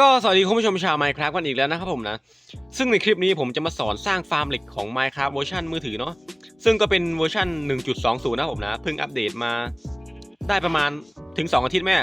ก็สวัสดีคุณผู้ชมชาว Minecraft กันอีกแล้วนะครับผมนะ ซึ่งในคลิปนี้ผมจะมาสอนสร้างฟาร์มเหล็กของ Minecraft เวอร์ชันมือถือเนาะซึ่งก็เป็นเวอร์ชัน1.20 นะผมนะ เพิ่งอัปเดตมาได้ประมาณถึง 2 อาทิตย์แม่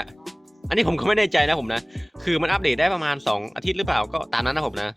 อันนี้ผมก็ไม่แน่ใจนะผมนะ คือมันอัปเดตได้ประมาณ 2 อาทิตย์หรือเปล่าก็ตามนั้นนะผมนะ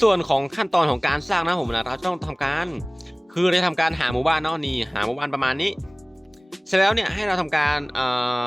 ส่วนของขั้นตอนของการสร้างนะผมนะ เราต้องทำการ คือเราจะทำการหาหมู่บ้านเนาะนี่หาหมู่บ้านประมาณนี้ เสร็จแล้วเนี่ยให้เราทำการเอ่อ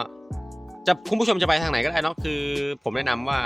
จะคุณผู้ชมจะไปทางไหนก็ได้เนาะคือผมแนะนำว่า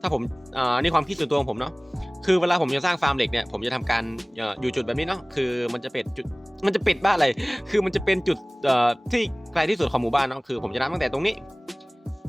ถ้าผมอ่อนี่ความคิดส่วนตัวของผมเนาะคือเวลาผมจะสร้างฟาร์มเหล็กเนี่ยผมจะทำการอยู่จุดแบบนี้เนาะคือมันจะเป็นจุดมันจะเป็นบ้านอะไร คือมันจะเป็นจุดที่ไกลที่สุดของหมู่บ้านเนาะคือ ผมจะนับตั้งแต่ตรงนี้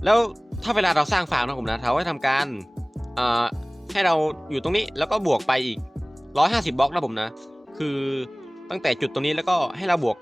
แล้วถ้าเวลาเราสร้างฟาร์มนะผมนะเราให้ทำการให้เราอยู่ตรงนี้แล้วก็บวกไปอีก 150บล็อกนะผมนะ คือตั้งแต่จุดตรงนี้แล้วก็ให้เราบวก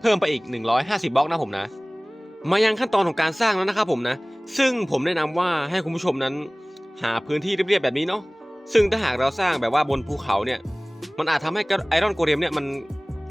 เพิ่มไปอีก 150บล็อกนะผมนะ มายังขั้นตอนของการสร้างแล้วนะครับผมนะ ซึ่งผมแนะนำว่าให้คุณผู้ชมนั้น หาพื้นที่เรียบๆแบบนี้เนาะ ซึ่งถ้าหากเราสร้างแบบว่าบนภูเขาเนี่ย มันอาจทำให้ไอรอนโกเรมเนี่ยมัน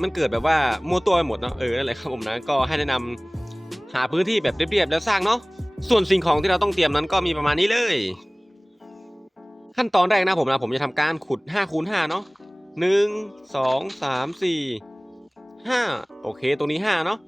มันเกิดแบบว่ามัวตัวไปหมดเนาะ เออ นั่นแหละครับผมนะ ก็ให้แนะนำหาพื้นที่แบบเรียบๆแล้วสร้างเนาะ ส่วนสิ่งของที่เราต้องเตรียมนั้นก็มีประมาณนี้เลย ขั้นตอนแรกนะผมนะผมจะทำการขุด5คูณ5เนาะหนึ่งสองสามสี่ห้าโอเค ตรงนี้ห้าเนาะ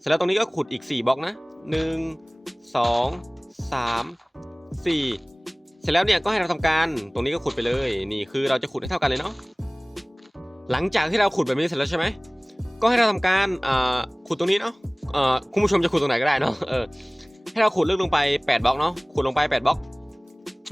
เสร็จแล้วตรงนี้ก็ขุดอีก 4บล็อกนะหนึ่งสองสามสี่เสร็จแล้วเนี่ยก็ให้เราทำการตรงนี้ก็ขุดไปเลยนี่คือเราจะขุดให้เท่ากันเลยเนาะหลังจากที่เราขุดแบบนี้เสร็จแล้วใช่ไหมก็ให้เราทำการอ่าขุดตรงนี้เนาะอ่อคุณผู้ชมจะขุดตรงไหนก็ได้เนาะเออให้เราขุดลึกลงไป 8บล็อกเนาะขุดลงไป 8บล็อก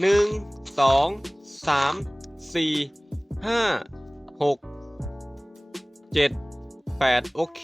หนึ่งสองสามสี่ห้าหกเจ็ดแปดโอเค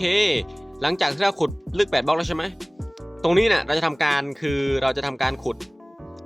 หลังจากที่เราขุดลึก 8บล็อกแล้วใช่ไหมตรงนี้เนี่ยเราจะทำการคือเราจะทำการขุด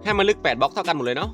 ให้มันลึก 8บล็อกเท่ากันหมดเลยเนาะ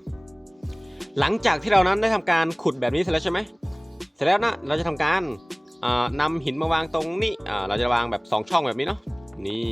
หลังจากที่เรานั้นได้ทำการขุดแบบนี้เสร็จแล้วใช่ไหมเสร็จแล้วนะเราจะทำการอ่านำหินมาวางตรงนี้เราจะวางแบบ 2 ช่องแบบนี้เนาะนี่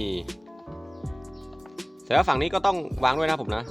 เสร็จแล้วฝั่งนี้ก็ต้องวางด้วยนะผมนะ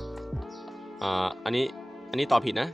อ่าอันนี้อันนี้ต่อผิดนะ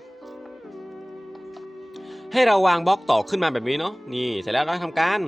ให้เราวางบล็อกต่อขึ้นมาแบบนี้เนาะนี่เสร็จแล้วเราทำการ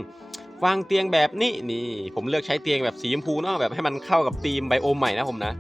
วางเตียงแบบนี้นี่ ผมเลือกใช้เตียงแบบสีชมพูเนาะแบบให้มันเข้ากับธีมไบโอมใหม่นะผมนะ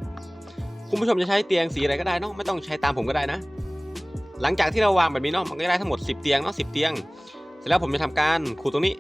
คุณผู้ชมจะใช้เตียงสีอะไรก็ได้เนาะไม่ต้องใช้ตามผมก็ได้นะ หลังจากที่เราวางแบบนี้เนาะมันก็ได้ทั้งหมด 10 เตียงเนาะสิเตียง เสร็จแล้วผมจะทำการขุดตรงนี้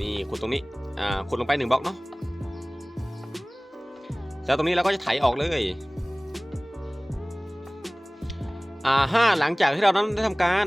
นี่ขุดตรงนี้อ่าขุดลงไปหนึ่งบล็อกเนาะแล้วตรงนี้เราก็จะไถออกเลยอ่าห้าหลังจากที่เรานั้นได้ทำการ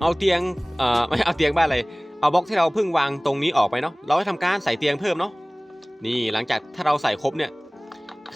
เอาเตียงเอ่อไม่เอาเตียงบ้านอะไร เอาบล็อกที่เราเพิ่งวางตรงนี้ออกไปเนาะเราให้ทำการใส่เตียงเพิ่มเนาะนี่หลังจากถ้าเราใส่ครบเนี่ย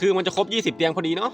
คือมันจะครบ 20 เตียงพอดีเนาะ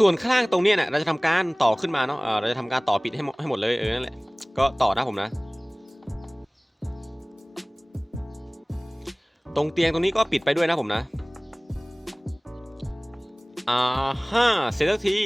ส่วนข้างล่างตรงเนี้ยเนี่ยเราจะทำการต่อขึ้นมาเนาะเราจะทำการต่อปิดให้หมดให้หมดเลยเออนั่นแหละก็ต่อนะผมนะ ตรงเตียงตรงนี้ก็ปิดไปด้วยนะผมนะอ่าห้าเสร็จแล้วที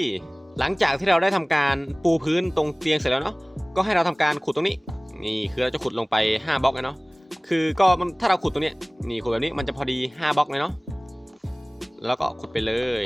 หลังจากที่เราได้ทำการปูพื้นตรงเตียงเสร็จแล้วเนาะก็ให้เราทำการขุดตรงนี้ นี่คือเราจะขุดลงไป 5บล็อกเลยเนาะคือก็มันถ้าเราขุดตรงนี้นี่ขุดแบบนี้มันจะพอดี 5บล็อกเลยเนาะแล้วก็ขุดไปเลย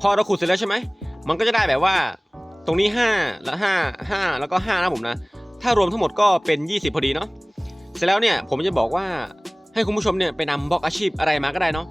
พอเราขุดเสร็จแล้วใช่ไหมมันก็จะได้แบบว่าตรงนี้ 5 แล้ว 5 5 แล้วก็5นะผมนะ ถ้ารวมทั้งหมดก็เป็น 20 พอดีเนาะเสร็จแล้วเนี่ยผมจะบอกว่าให้คุณผู้ชมเนี่ยไปนำบล็อกอาชีพอะไรมาก็ได้เนาะ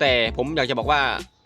แต่ผมอยากจะบอกว่า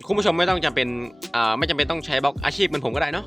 คุณผู้ชมไม่ต้องจำเป็นอ่าไม่จำเป็นต้องใช้บล็อกอาชีพเหมือนผมก็ได้เนาะ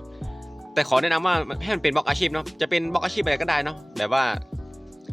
แต่ขอแนะนำว่าให้มันเป็นบล็อกอาชีพเนาะจะเป็นบล็อกอาชีพอะไรก็ได้เนาะแบบว่า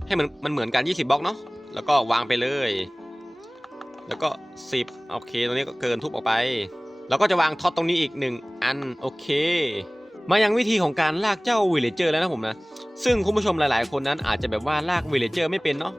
ให้มันมันเหมือนกัน 20บล็อกเนาะแล้วก็วางไปเลย แล้วก็ 10โอเคตรงนี้ก็เกินทุบออกไป แล้วก็จะวางท็อตตรงนี้อีก 1 อันโอเค มายังวิธีของการลากเจ้าวิลเลเจอร์แล้วนะผมนะซึ่งคุณผู้ชมหลาย ๆ คนนั้นอาจจะแบบว่าลากวิลเลเจอร์ไม่เป็นเนาะ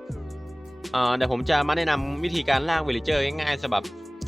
เดี๋ยวผมจะมาแนะนำวิธีการลากวิลเลเจอร์ง่ายๆฉบับ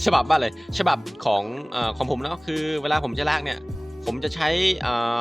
ฉบับบ้าเลยฉบับของอของผมเนาะคือเวลาผมจะลากเนี่ย ผมจะใช้อ่า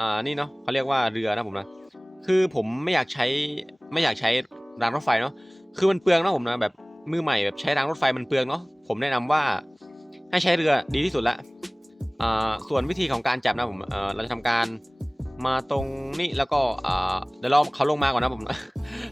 อ่านี่เนาะเขาเรียกว่าเรือนะผมนะคือผมไม่อยากใช้ไม่อยากใช้รางรถไฟเนาะคือมันเปลืองเนาะผมนะแบบมือใหม่แบบใช้รางรถไฟมันเปลืองเนาะผมแนะนำว่าให้ใช้เรือดีที่สุดละอ่าส่วนวิธีของการจับนะผมเออเราจะทำการมาตรงนี้แล้วก็อ่าเดี๋ยวรอเขาลงมาก่อนนะผมนะ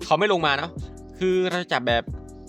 เขาไม่ลงมาเนาะคือเราจะจับแบบ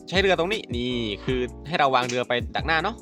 ใช้เรือตรงนี้นี่คือให้เราวางเรือไปดักหน้าเนาะ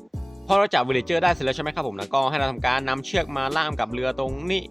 พอเราจับวิลเลเจอร์ได้เสร็จแล้วใช่ไหมครับผมแล้วก็ให้เราทำการนำเชือกมาล่ามกับเรือตรงนี้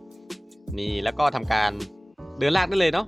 นี่แล้วก็ทำการเดินลากได้เลยเนาะ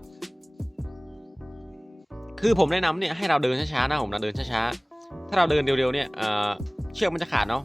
คือผมแนะนำเนี่ยให้เราเดินช้าๆนะผมนะเดินช้าๆถ้าเราเดินเร็วๆเนี่ยเอ่อเชือกมันจะขาดเนาะ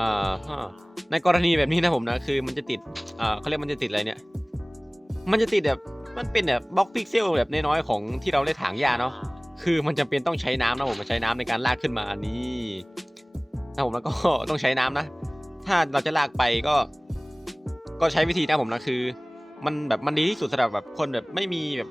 อ่าฮะในกรณีแบบนี้นะผมนะคือมันจะติดอ่าเขาเรียกมันจะติดอะไรเนี่ย มันจะติดแบบมันเป็นแบบบล็อกพิกเซลแบบน้อยๆของที่เราได้ถางหญ้าเนาะคือมันจำเป็นต้องใช้น้ำนะผมมันใช้น้ำในการลากขึ้นมาอันี่นะผมแล้วก็ต้องใช้น้ำนะ ถ้าเราจะลากไปก็ ก็ใช้วิธีนะผมนะคือ มันแบบมันดีที่สุดสำหรับแบบคนแบบไม่มีแบบ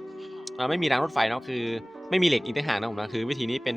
ไม่มีรางรถไฟเนาะคือ ไม่มีเหล็กอีกต่างหากนะผมนะคือ วิธีนี้เป็น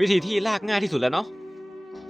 วิธีที่ลากง่ายที่สุดแล้วเนาะ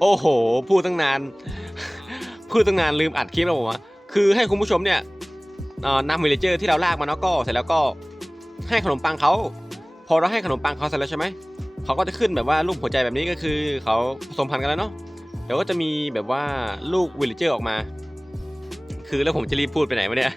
โอ้โห พูดตั้งนาน พูดตั้งนานลืมอัดคลิปแล้วผมอะคือให้คุณผู้ชมเนี่ยนำวิลเลเจอร์ที่เราลากมาเนาะก็เสร็จแล้วก็ให้ขนมปังเขาพอเราให้ขนมปังเขาเสร็จแล้วใช่ไหม เขาก็จะขึ้นแบบว่ารูปหัวใจแบบนี้ก็คือเขาผสมพันธุ์กันแล้วเนาะเดี๋ยวก็จะมีแบบว่าลูกวิลเลเจอร์ออกมา คือแล้วผมจะรีบพูดไปไหนวะเนี่ย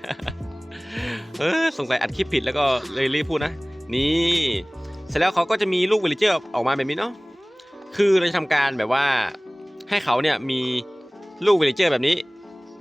เออสงสัยอัดคลิปผิดแล้วก็เลยรีบพูดนะนี่เสร็จแล้วเขาก็จะมีลูกวิลเลเจอร์ออกมาแบบนี้เนาะคือเราจะทำการแบบว่าให้เขาเนี่ยมีลูกวิลเลเจอร์แบบนี้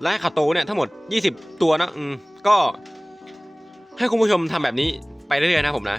และให้เขาโตเนี่ยทั้งหมด 20 ตัวเนอะอืมก็ให้คุณผู้ชมทำแบบนี้ไปเรื่อยๆนะผมนะ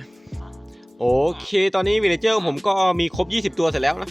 โอเค ตอนนี้วิลเลเจอร์ผมก็มีครบ 20 ตัวเสร็จแล้วนะ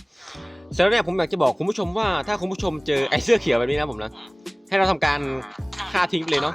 เสร็จแล้วเนี่ยผมอยากจะบอกคุณผู้ชมว่าถ้าคุณผู้ชมเจอไอ้เสื้อเขียวแบบนี้นะผมนะให้เราทำการฆ่าทิ้งไปเลยเนาะ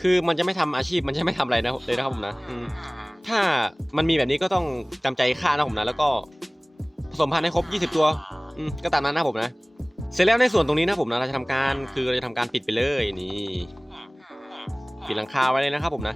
คือมันจะไม่ทำอาชีพมันจะไม่ทำอะไรนะเลยนะครับผมนะถ้ามันมีแบบนี้ก็ต้องจำใจฆ่านะผมนะแล้วก็ผสมพันธุ์ให้ครบ 20 ตัวก็ตามนั้นนะผมนะ เสร็จแล้วในส่วนตรงนี้นะผมนะเราจะทำการคือเราจะทำการปิดไปเลยนี่ปิดหลังคาไว้เลยนะครับผมนะ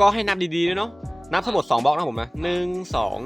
ก็ให้นับดีๆด้วยเนาะ นับทั้งหมด2บล็อกนะผมนะหนึ่งสอง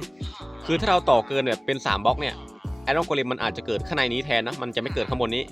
คือถ้าเราต่อเกินแบบเป็น3บล็อกเนี่ยไอรอนโกเลมมันอาจจะเกิดข้างในนี้แทนนะ มันจะไม่เกิดข้างบนนี้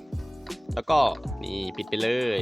แล้วก็นี่ปิดไปเลย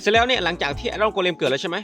เสร็จแล้วเนี่ยหลังจากที่ไอรอนโกเลมเกิดแล้วใช่ไหม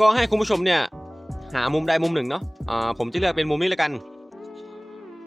ก็ให้คุณผู้ชมเนี่ยหามุมใดมุมหนึ่งเนาะอ่าผมจะเลือกเป็นมุมนี้แล้วกัน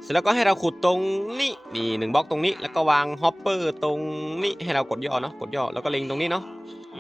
เสร็จแล้วก็ให้เราขุดตรงนี้นี่หนึ่งบล็อกตรงนี้ แล้วก็วางฮอปเปอร์ตรงนี้ให้เรากดย่อเนาะกดย่อแล้วก็เล็งตรงนี้เนาะ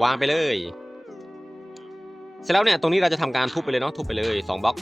วางไปเลย เสร็จแล้วเนี่ยตรงนี้เราจะทำการทุบไปเลยเนาะทุบไปเลย2บล็อก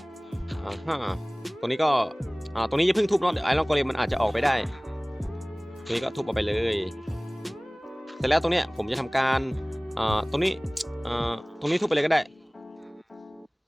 อ่าฮะตรงนี้ก็อ่าตรงนี้อย่าเพิ่งทุบเนาะเดี๋ยวไอรอนโกเลมมันอาจจะออกไปได้ ตรงนี้ก็ทุบออกไปเลย เสร็จแล้วตรงเนี้ยผมจะทำการอ่าตรงนี้อ่าตรงนี้ทุบไปเลยก็ได้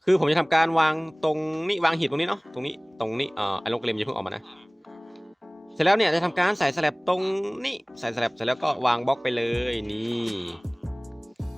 คือผมจะทำการวางตรงนี้วางหีบตรงนี้เนาะตรงนี้ตรงนี้อ่าไอรอนโกเลมอย่าเพิ่งออกมานะเสร็จแล้วเนี่ยจะทำการใส่สลับตรงนี้ใส่สลับเสร็จแล้วก็วางบล็อกไปเลยนี่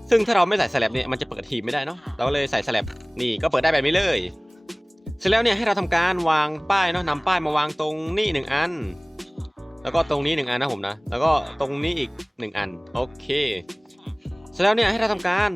ซึ่งถ้าเราไม่ใส่สลับเนี่ยมันจะเปิดหีบไม่ได้เนาะเราก็เลยใส่สลับนี่ก็เปิดได้แบบนี้เลย เสร็จแล้วเนี่ยให้เราทำการวางป้ายเนาะนำป้ายมาวางตรงนี้หนึ่งอัน แล้วก็ตรงนี้หนึ่งอันนะผมนะ แล้วก็ตรงนี้อีกหนึ่งอันโอเคเสร็จแล้วเนี่ยให้เราทำการ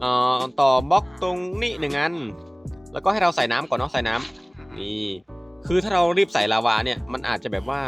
เอ่อต่อบล็อกตรงนี้หนึ่งอัน แล้วก็ให้เราใส่น้ำก่อนเนาะใส่น้ำนี่คือถ้าเรารีบใส่ลาวาเนี่ยมันอาจจะแบบว่า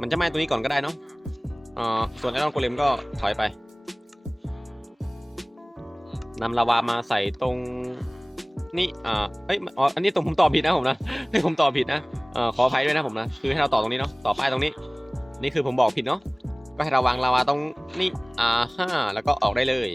มันจะไหม้ตรงนี้ก่อนก็ได้เนาะเอ่อส่วนไอรอนโกเลมก็ถอยไป นำลาวามาใส่ตรงนี่อ่าเอ้ยอ๋ออันนี้ตรงผมต่อผิดนะผมนะนี่ผมต่อผิดนะเอ่อขออภัยด้วยนะผมนะคือให้เราต่อตรงนี้เนาะต่อป้ายตรงนี้ นี่คือผมบอกผิดเนาะก็ให้เราวางลาวาตรงนี้อ่าห้าแล้วก็ออกได้เลย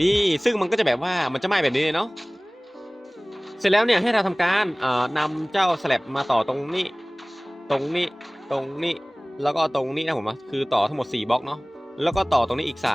นี่ซึ่งมันก็จะแบบว่ามันจะไหม้แบบนี้เลยเนาะเสร็จแล้วเนี่ยให้เราทำการเอ่อนำเจ้าสลับมาต่อตรงนี้ ตรงนี้ตรงนี้แล้วก็ตรงนี้นะผมนะคือต่อทั้งหมด4บล็อกเนาะแล้วก็ต่อตรงนี้อีก3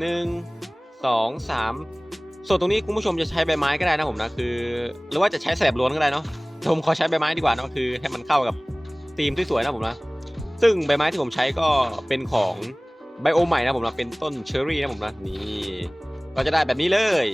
1 2 3ส่วนตรงนี้คุณผู้ชมจะใช้ใบไม้ก็ได้นะผมนะคือ หรือว่าจะใช้แสบล้วนก็ได้เนาะผมขอใช้ใบไม้ดีกว่านะคือให้มันเข้ากับธีมที่สวยนะผมนะซึ่งใบไม้ที่ผมใช้ก็เป็นของไบโอใหม่นะผมนะเป็นต้นเชอร์รี่นะผมนะนี่ก็จะได้แบบนี้เลย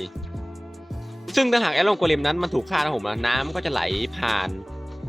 ซึ่งถ้าหากแอโรโกเลมนั้นมันถูกฆ่านะผมนะน้ำก็จะไหลผ่าน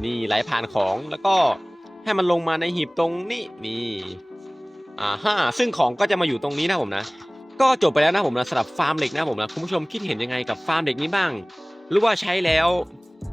นี่ไหลผ่านของแล้วก็ให้มันลงมาในหีบตรงนี้นี่อ่าฮะซึ่งของก็จะมาอยู่ตรงนี้นะผมนะ ก็จบไปแล้วนะผมนะสำหรับฟาร์มเหล็กนะผมนะคุณผู้ชมคิดเห็นยังไงกับฟาร์มเหล็กนี้บ้าง หรือว่าใช้แล้ว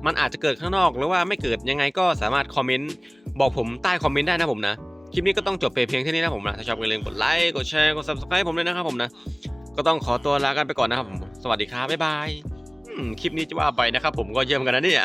มันอาจจะเกิดข้างนอกหรือว่าไม่เกิดยังไงก็สามารถคอมเมนต์บอกผมใต้คอมเมนต์ได้นะผมนะคลิปนี้ก็ต้องจบไปเพียงเท่านี้นะผมนะถ้าชอบก็อย่าลืมกดไลค์กดแชร์กด subscribe ผมด้วยนะครับผมนะก็ต้องขอตัวลากันไปก่อนนะครับผมสวัสดีครับบ๊ายบายคลิปนี้จะว่าไปนะครับผมก็เยี่ยมกันนะเนี่ย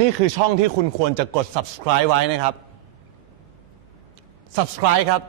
นี่คือช่องที่คุณควรจะกด subscribe ไว้นะครับ subscribe ครับ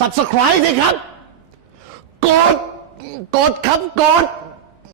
subscribe สิครับ กด กดครับ กด